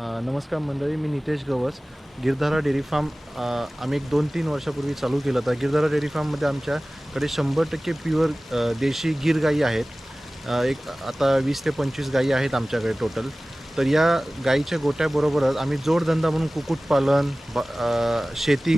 नमस्कार मंडळी मी नितेश गवस. गिरधारा डेअरी फार्म आम्ही एक दोन तीन वर्षापूर्वी चालू केलं होतं. गिरधारा डेअरी फार्ममध्ये आमच्याकडे शंभर टक्के प्युअर देशी गीर गाई आहेत. एक आता वीस ते पंचवीस गाई आहेत आमच्याकडे टोटल. तर या गाईच्या गोट्याबरोबरच आम्ही जोडधंदा म्हणून कुक्कुटपालन ब शेती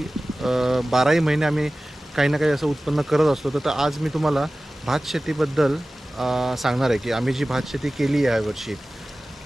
बाराही महिने आम्ही काही ना काही असं उत्पन्न करत असतो. तर आज मी तुम्हाला भात शेतीबद्दल सांगणार आहे की आम्ही जी भात शेती केली आहे यावर्षी.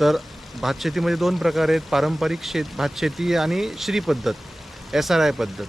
तर भात शेतीमध्ये दोन प्रकार आहेत पारंपरिक शेत भात शेती आणि श्री पद्धत एस आर आय पद्धत.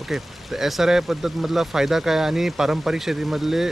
ओके तर एस आर आय पद्धतमधला फायदा काय आणि पारंपरिक शेतीमधले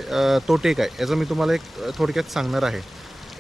तोटे काय? याचं मी तुम्हाला एक थोडक्यात सांगणार आहे.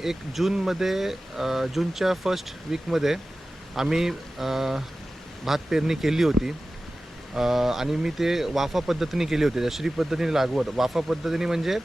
एक जूनमध्ये जूनच्या फर्स्ट वीकमध्ये आम्ही भात पेरणी केली होती. आणि मी ते वाफा पद्धतीने केली होती. त्या श्री पद्धतीने लागवड. वाफा पद्धतीने म्हणजे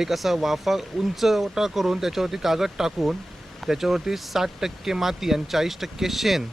एक असा वाफा उंचवटा करून त्याच्यावरती कागद टाकून त्याच्यावरती साठ टक्के माती आणि चाळीस टक्के शेण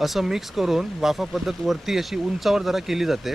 असं मिक्स करून वाफा पद्धतवरती अशी उंचावर जरा केली जाते.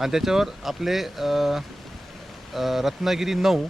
आणि त्याच्यावर आपले रत्नागिरी नऊ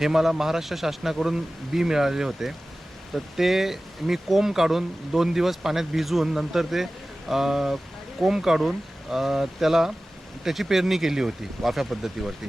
हे मला महाराष्ट्र शासनाकडून बी मिळाले होते. तर ते मी कोंब काढून दोन दिवस पाण्यात भिजवून नंतर ते कोंब काढून त्याला त्याची पेरणी केली होती वाफ्या पद्धतीवरती.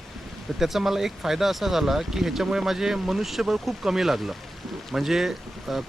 तर त्याचा मला एक फायदा असा झाला की ह्याच्यामुळे माझे मनुष्यबळ खूप कमी लागलं. म्हणजे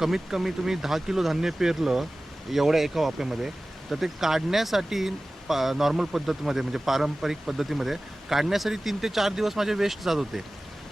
कमीत कमी तुम्ही दहा किलो धान्य पेरलं एवढ्या एका वाफेमध्ये तर ते काढण्यासाठी पा नॉर्मल पद्धतीमध्ये म्हणजे पारंपरिक पद्धतीमध्ये काढण्यासाठी तीन ते चार दिवस माझे वेस्ट जात होते.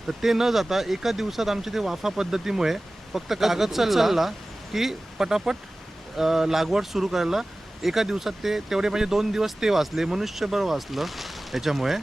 तर ते न जाता एका दिवसात आमच्या ते वाफा पद्धतीमुळे फक्त कागद चालला की पटापट लागवड सुरू करायला एका दिवसात ते तेवढे म्हणजे दोन दिवस ते वाचले मनुष्यबळ वाचलं याच्यामुळे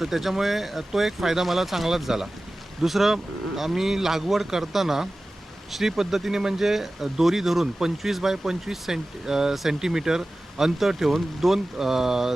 तर त्याच्यामुळे तो एक फायदा मला चांगलाच झाला. दुसरं आम्ही लागवड करताना श्री पद्धतीने म्हणजे दोरी धरून पंचवीस बाय पंचवीस सेंटी सेंटीमीटर अंतर ठेवून दोन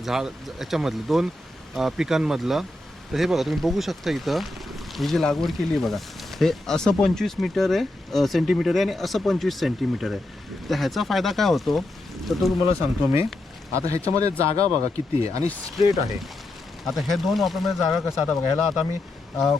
झाड याच्यामधलं दोन पिकांमधलं. तर हे बघा तुम्ही बघू शकता इथं ही जी लागवड केली आहे बघा हे असं पंचवीस मीटर आहे सेंटीमीटर आहे आणि असं पंचवीस सेंटीमीटर आहे. तर ह्याचा फायदा काय होतो? तर तो तुम्हाला सांगतो मी. आता ह्याच्यामध्ये जागा बघा किती आहे आणि स्ट्रेट आहे. आता हे दोन वापरमध्ये जागा कसं आता बघा ह्याला आता मी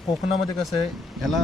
कोकणामध्ये कसं आहे ह्याला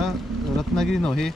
रत्नागिरी नव हे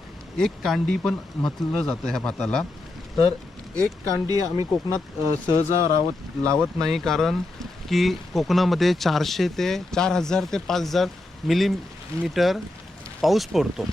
एक कांडी पण म्हटलं जातं ह्या भाताला. तर एक कांडी आम्ही कोकणात सहजा रावत लावत नाही कारण की कोकणामध्ये चारशे ते चार हजार ते पाच हजार मिलीमीटर पाऊस पडतो.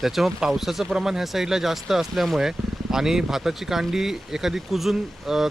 त्याच्यामुळे पावसाचं प्रमाण ह्या साईडला जास्त असल्यामुळे आणि भाताची कांडी एखादी कुजून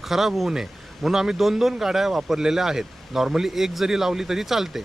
खराब होऊ नये. म्हणून आम्ही दोन दोन गाड्या वापरलेल्या आहेत. नॉर्मली एक जरी लावली तरी चालते.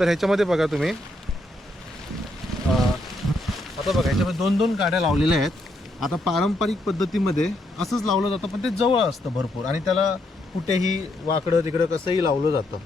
तर ह्याच्यामध्ये बघा तुम्ही. आता बघा ह्याच्यामध्ये दोन दोन गाड्या लावलेल्या आहेत. आता पारंपरिक पद्धतीमध्ये असंच लावलं जातं पण ते जवळ असतं भरपूर. आणि त्याला कुठेही वाकडं तिकडं कसंही लावलं जातं.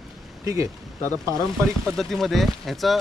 ठीक आहे? तर आता पारंपरिक पद्धतीमध्ये ह्याचा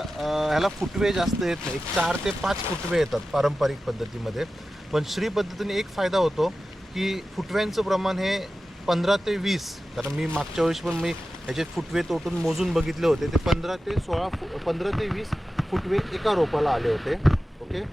ह्याला फुटवे जास्त येत नाही. एक चार ते पाच फुटवे येतात पारंपरिक पद्धतीमध्ये. पण श्री पद्धतीने एक फायदा होतो की फुटव्यांचं प्रमाण हे पंधरा ते वीस. कारण मी मागच्या वर्षी पण मी ह्याचे फुटवे तोटून मोजून बघितले होते. ते पंधरा ते सोळा फु पंधरा ते वीस फुटवे एका रोपाला आले होते. ओके?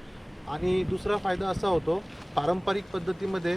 आणि दुसरा फायदा असा होतो पारंपरिक पद्धतीमध्ये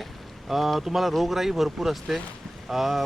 तुम्हाला रोगराई भरपूर असते.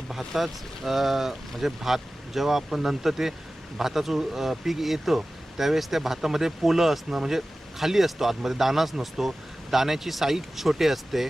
भाताच म्हणजे भात जेव्हा आपण नंतर ते भाताचं पीक येतं त्यावेळेस त्या भातामध्ये पोलं असणं म्हणजे खाली असतो आतमध्ये दानाच नसतो. दाण्याची साईज छोटे असते.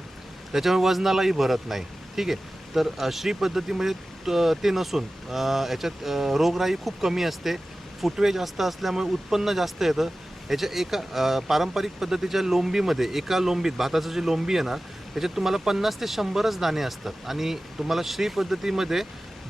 त्याच्यामुळे वजनालाही भरत नाही. ठीक आहे? तर श्री पद्धतीमध्ये म्हणजे, ते नसून याच्यात रोगराई खूप कमी असते. फुटवे जास्त असल्यामुळे उत्पन्न जास्त येतं. याच्या एका पारंपरिक पद्धतीच्या लोंबीमध्ये एका लोंबीत भाताचं जे लोंबी आहे ना त्याच्यात तुम्हाला पन्नास ते शंभरच दाणे असतात. आणि तुम्हाला श्री पद्धतीमध्ये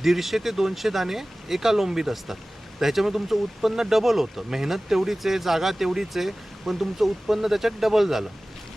दीडशे ते दोनशे दाणे एका लोंबीत असतात. तर ह्याच्यामुळे तुमचं उत्पन्न डबल होतं. मेहनत तेवढीच आहे जागा तेवढीच आहे पण तुमचं उत्पन्न त्याच्यात डबल झालं.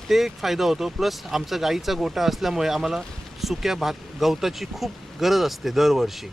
ते एक फायदा होतो. प्लस आमचा गाईचा गोटा असल्यामुळे आम्हाला सुक्या भात गवताची खूप गरज असते दरवर्षी.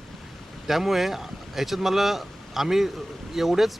त्यामुळे ह्याच्यात मला आम्ही एवढेच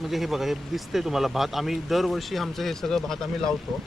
म्हणजे हे बघा हे दिसते तुम्हाला भात. आम्ही दरवर्षी आमचं हे सगळं भात आम्ही लावतो.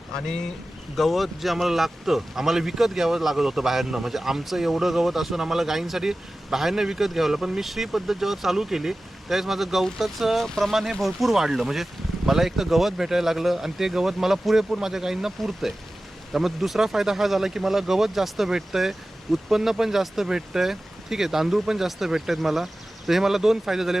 आणि गवत जे आम्हाला लागतं आम्हाला विकत घ्यावं लागत होतं बाहेरनं. म्हणजे आमचं एवढं गवत असून आम्हाला गायींसाठी बाहेरनं विकत घ्यावं पण मी श्री पद्धत जेव्हा चालू केली त्यावेळेस माझं गवताचं प्रमाण हे भरपूर वाढलं. म्हणजे मला एक तर गवत भेटायला लागलं आणि ते गवत मला पुरेपूर माझ्या गायींना पुरतं आहे त्यामुळे दुसरा फायदा हा झाला की मला गवत जास्त भेटतं आहे उत्पन्न पण जास्त भेटतं आहे ठीक आहे तांदूळ पण जास्त भेटत आहेत मला. तर हे मला दोन फायदे झाले.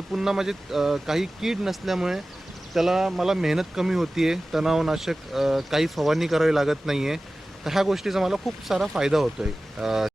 पुन्हा माझे काही कीड नसल्यामुळे त्याला मला मेहनत कमी होती आहे तणावनाशक काही फवारणी करावी लागत नाही आहे तर ह्या गोष्टीचा मला खूप सारा फायदा होतो आहे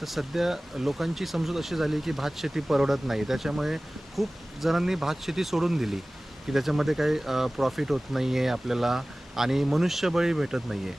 तर सध्या लोकांची समजूत अशी झाली की भात शेती परवडत नाही. त्याच्यामुळे खूप जणांनी भात शेती सोडून दिली की त्याच्यामध्ये काही प्रॉफिट होत नाही आहे आपल्याला. आणि मनुष्यबळी भेटत नाही आहे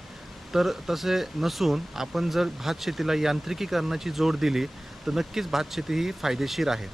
तर तसे नसून आपण जर भात शेतीला यांत्रिकीकरणाची जोड दिली तर नक्कीच भात शेती ही फायदेशीर आहे.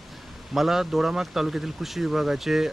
मला दोडामाग तालुक्यातील कृषी विभागाचे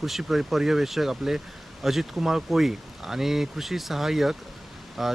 कृषी प्र पर्यवेक्षक आपले अजितकुमार कोळी आणि कृषी सहाय्यक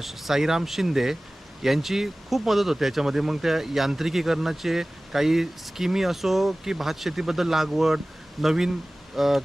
श- साईराम शिंदे यांची खूप मदत होते याच्यामध्ये. मग त्या यांत्रिकीकरणाचे काही स्कीमी असो की भात शेतीबद्दल लागवड नवीन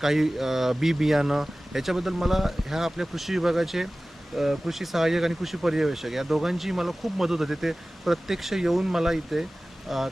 काही बी बियाणं याच्याबद्दल मला ह्या आपल्या कृषी विभागाचे कृषी सहाय्यक आणि कृषी पर्यवेक्षक या दोघांची मला खूप मदत होते. ते प्रत्यक्ष येऊन मला इथे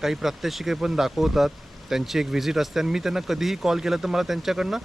काही प्रात्यक्षिके पण दाखवतात. त्यांची एक व्हिजिट असते आणि मी त्यांना कधीही कॉल केला तर मला त्यांच्याकडनं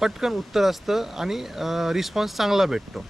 पटकन उत्तर असतं आणि रिस्पॉन्स चांगला भेटतो.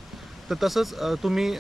तर तसंच तुम्ही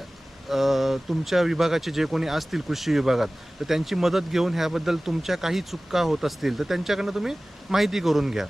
तुमच्या विभागाचे जे कोणी असतील कृषी विभागात तर त्यांची मदत घेऊन ह्याबद्दल तुमच्या काही चुका होत असतील तर त्यांच्याकडनं तुम्ही माहिती करून घ्या.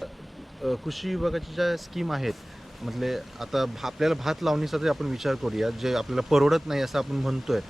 कृषी विभागाच्या ज्या स्कीम आहेत म्हटले आता भा- आपल्याला भात लावणीचा जर आपण विचार करूया जे आपल्याला परवडत नाही असं आपण म्हणतोय.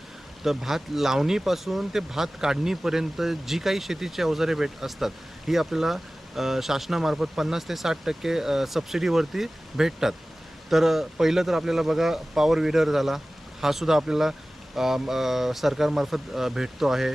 तर भात लावणीपासून ते भात काढणीपर्यंत जी काही शेतीची अवजारे भेट असतात ही आपल्याला शासनामार्फत पन्नास ते साठ टक्के सबसिडीवरती भेटतात. तर पहिलं तर आपल्याला बघा पॉवर विडर झाला. हा सुद्धा आपल्याला सरकारमार्फत भेटतो आहे.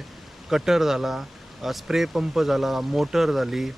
कटर झाला स्प्रे पंप झाला मोटर झाली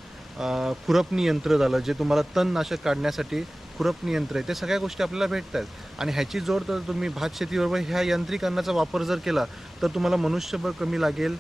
खुरपणी यंत्र झालं जे तुम्हाला तणनाशक काढण्यासाठी खुरपणी यंत्र आहे ते सगळ्या गोष्टी आपल्याला भेटतात. आणि ह्याची जोड तर तुम्ही भात शेतीबरोबर ह्या यांत्रिकरणाचा वापर जर केला तर तुम्हाला मनुष्यबळ कमी लागेल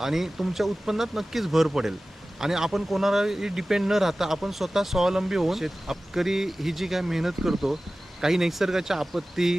आणि तुमच्या उत्पन्नात नक्कीच भर पडेल. आणि आपण कोणालाही डिपेंड न राहता आपण स्वतः स्वावलंबी होऊन शेत शेतकरी ही जी काय मेहनत करतो काही नैसर्गाच्या आपत्ती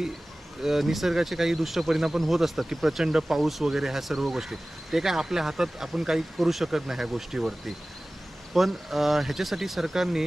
निसर्गाचे काही दुष्टपरिणाम पण होत असतात की प्रचंड पाऊस वगैरे ह्या सर्व गोष्टी. ते काय आपल्या हातात आपण काही करू शकत नाही ह्या गोष्टीवरती. पण ह्याच्यासाठी सरकारने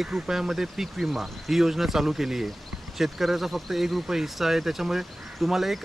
एक रुपयामध्ये पीक विमा ही योजना चालू केली आहे. शेतकऱ्याचा फक्त एक रुपये हिस्सा आहे. त्याच्यामुळे तुम्हाला एक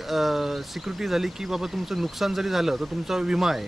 सिक्युरिटी झाली की बाबा तुमचं नुकसान जरी झालं तर तुमचा विमा आहे.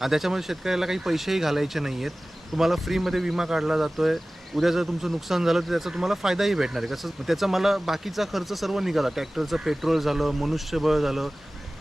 आणि त्याच्यामध्ये शेतकऱ्याला काही पैसेही घालायचे नाही आहेत तुम्हाला फ्रीमध्ये विमा काढला जातो आहे उद्या जर तुमचं नुकसान झालं तर त्याचा तुम्हाला फायदाही भेटणार आहे. कसं त्याचा मला बाकीचा खर्च सर्व निघाला. ट्रॅक्टरचं पेट्रोल झालं मनुष्यबळ झालं.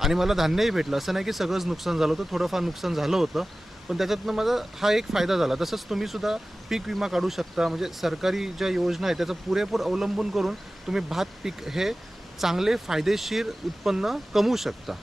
आणि मला धान्यही भेटलं. असं नाही की सगळंच नुकसान झालं होतं थोडंफार नुकसान झालं होतं. पण त्याच्यातनं माझा हा एक फायदा झाला. तसंच तुम्ही सुद्धा पीक विमा काढू शकता. म्हणजे सरकारी ज्या योजना आहेत त्याचा पुरेपूर अवलंबून करून तुम्ही भात पीक हे चांगले फायदेशीर उत्पन्न कमवू शकता.